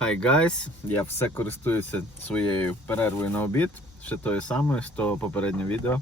Hi guys! Я все користуюся своєю перервою на обід, ще тою самою з того попереднього відео.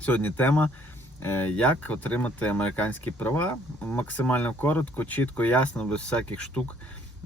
Сьогодні тема е, як отримати американські права. Максимально коротко, чітко, ясно, без всяких штук.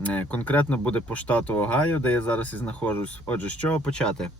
Е, Конкретно буде по штату Огайо, де я зараз і знаходжусь. Отже, з чого почати?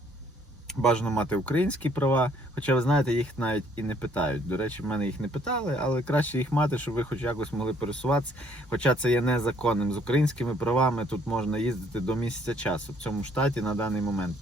Бажано мати українські права, хоча ви знаєте, їх навіть і не питають. До речі, в мене їх не питали, але краще їх мати, щоб ви хоч якось могли пересуватися. Хоча це є незаконним. З українськими правами тут можна їздити до місяця часу в цьому штаті на даний момент.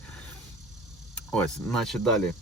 Ось, значить далі.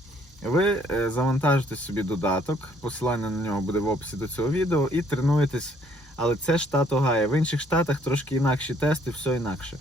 Ви е, завантажите собі додаток, посилання на нього буде в описі до цього відео, і тренуєтесь. Але це штат Огайо. В інших штатах трошки інакші тести, все інакше.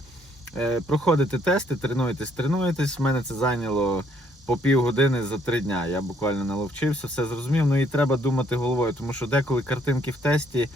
Е, проходите тести, тренуєтесь, тренуєтесь. В мене це зайняло по півгодини за три дня. Я буквально наловчився, все зрозумів. Ну і треба думати головою, тому що деколи картинки в тесті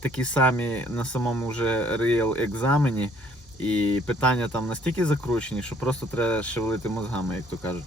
такі самі на самому вже реал екзамені, і питання там настільки закручені, що просто треба шевелити мозгами, як то кажуть.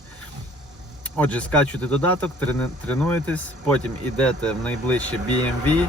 Отже, скачуєте додаток, тренуєтесь, потім йдете в найближче BMV.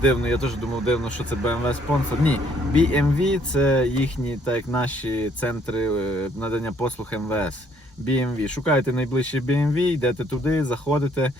Дивно, я теж думав, дивно, що це BMW спонсор. Ні, BMV це їхні, так як наші центри е, надання послуг МВС. BMV. Шукаєте найближче BMV, йдете туди, заходите,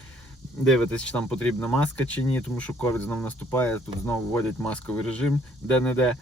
дивитесь, чи там потрібна маска чи ні, тому що ковід знову наступає, тут знову вводять масковий режим де-не-де.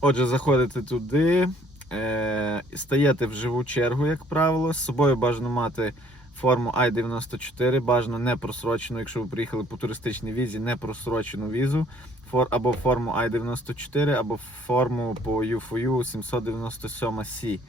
Отже, заходите туди, е, стаєте в живу чергу, як правило. З собою бажано мати форму I-94, бажано не просрочену, якщо ви приїхали по туристичній візі, не просрочену візу, фор, або форму I-94, або форму по UFOU 797C.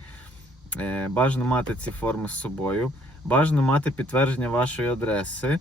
Е, бажано мати ці форми з собою. Бажано мати підтвердження вашої адреси.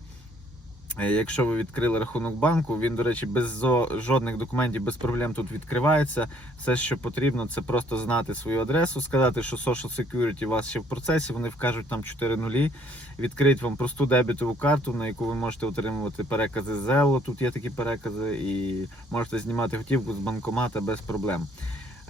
Е, Якщо ви відкрили рахунок банку, він, до речі, без жодних документів, без проблем тут відкривається. Все, що потрібно, це просто знати свою адресу, сказати, що Social Security у вас ще в процесі, вони вкажуть там 4 нулі, відкриють вам просту дебітову карту, на яку ви можете отримувати перекази з Zelle, тут є такі перекази, і можете знімати готівку з банкомата без проблем.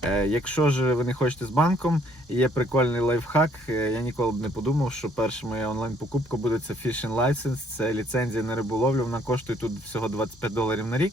Е, Якщо ж ви не хочете з банком, є прикольний лайфхак. Е, Я ніколи б не подумав, що перша моя онлайн-покупка буде це Fishing License, це ліцензія на риболовлю. Вона коштує тут всього 25 доларів на рік.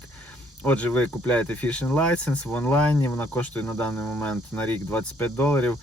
Отже, ви купляєте Fishing License в онлайні, вона коштує на даний момент на рік 25 доларів.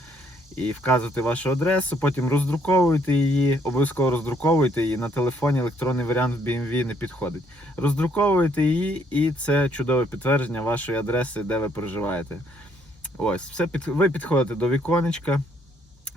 І вказуєте вашу адресу, потім роздруковуєте її, обов'язково роздруковуєте її на телефоні. Електронний варіант в BMW не підходить. Роздруковуєте її, і це чудове підтвердження вашої адреси, де ви проживаєте. Ось, все під... ви підходите до віконечка.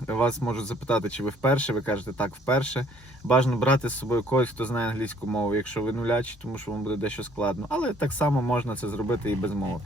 Вас можуть запитати, чи ви вперше, ви кажете так, вперше. Бажано брати з собою когось, хто знає англійську мову, якщо ви нулячі, тому що вам буде дещо складно. Але так само можна це зробити і без мови.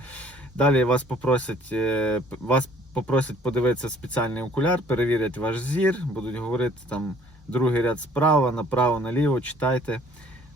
Далі вас попросять, е, вас попросять подивитися спеціальний окуляр, перевірять ваш зір, будуть говорити там другий ряд справа, направо, наліво, читайте.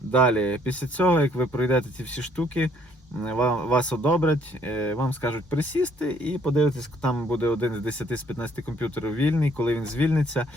Далі, після цього, як ви пройдете ці всі штуки, вас одобрять, е, вам скажуть присісти і подивитись, там буде один з 10 з 15 комп'ютерів вільний. Коли він звільниться,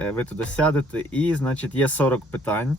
е, ви туди сядете, і значить є 40 питань.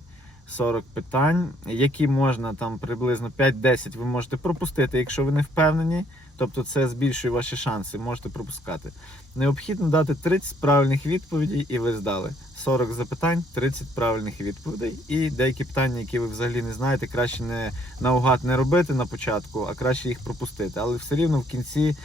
40 питань, які можна там приблизно 5-10 ви можете пропустити, якщо ви не впевнені. Тобто це збільшує ваші шанси, можете пропускати. Необхідно дати 30 правильних відповідей, і ви здали. 40 запитань, 30 правильних відповідей. І деякі питання, які ви взагалі не знаєте, краще не наугад не робити на початку, а краще їх пропустити. Але все рівно в кінці,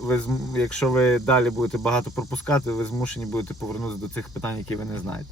ви, якщо ви далі будете багато пропускати, ви змушені будете повернутися до цих питань, які ви не знаєте.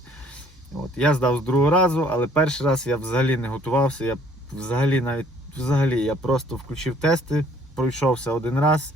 От, я здав з другого разу, але перший раз я взагалі не готувався. Я взагалі навіть взагалі я просто включив тести, пройшовся один раз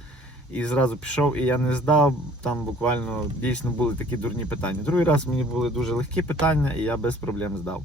і зразу пішов, і я не здав. Там буквально дійсно були такі дурні питання. Другий раз мені були дуже легкі питання, і я без проблем здав.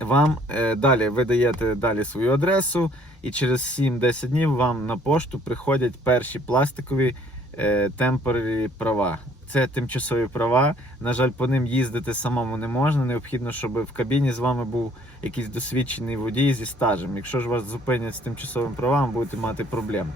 Вам е, далі ви даєте далі свою адресу, і через 7-10 днів вам на пошту приходять перші пластикові е, темпорарі права. Це тимчасові права. На жаль, по ним їздити самому не можна. Необхідно, щоб в кабіні з вами був якийсь досвідчений водій зі стажем. Якщо ж вас зупинять з тимчасовим правом, будете мати проблеми.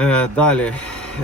Е, Далі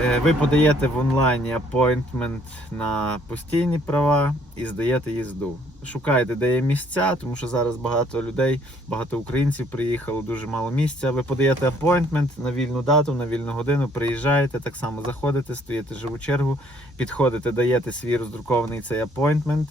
е, ви подаєте в онлайні апойнтмент на постійні права і здаєте їзду. Шукаєте, де є місця, тому що зараз багато людей, багато українців приїхало, дуже мало місця. Ви подаєте апойнтмент на вільну дату, на вільну годину, приїжджаєте, так само заходите, стоїте живу чергу, підходите, даєте свій роздрукований цей апойнтмент.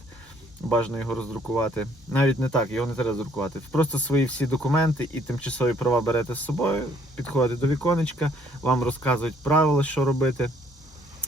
Бажано його роздрукувати. Навіть не так, його не треба друкувати. Просто свої всі документи і тимчасові права берете з собою, підходите до віконечка, вам розказують правила, що робити.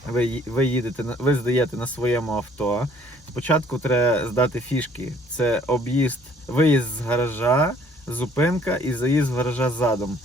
Ви, ви їдете, ви здаєте на своєму авто. Спочатку треба здати фішки. Це об'їзд, виїзд з гаража, зупинка і заїзд з гаража задом.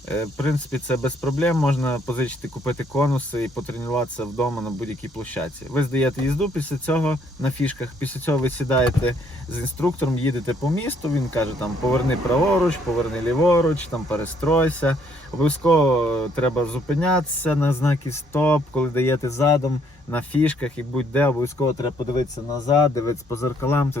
Е, В принципі, це без проблем. Можна позичити, купити конуси і потренуватися вдома на будь-якій площадці. Ви здаєте їзду після цього на фішках. Після цього ви сідаєте з інструктором, їдете по місту. Він каже: там поверни праворуч, поверни ліворуч, там перестройся. Обов'язково треба зупинятися на знаки стоп, коли даєте задом на фішках і будь-де, обов'язково треба подивитися назад, дивитися по зеркалам, це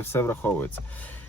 все враховується.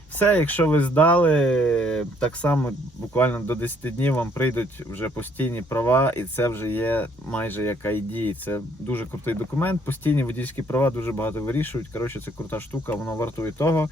Все, якщо ви здали, так само буквально до 10 днів вам прийдуть вже постійні права, і це вже є майже як ID. Це дуже крутий документ. Постійні водійські права дуже багато вирішують. Коротше, це крута штука, воно вартує того.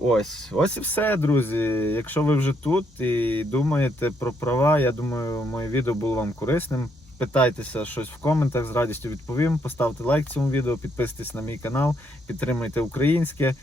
Ось, ось і все, друзі. Якщо ви вже тут і думаєте про права, я думаю, моє відео було вам корисним. Питайтеся щось в коментах, з радістю відповім. Поставте лайк цьому відео, підписуйтесь на мій канал, підтримуйте українське.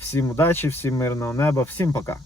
Всім удачі, всім мирного неба, всім пока.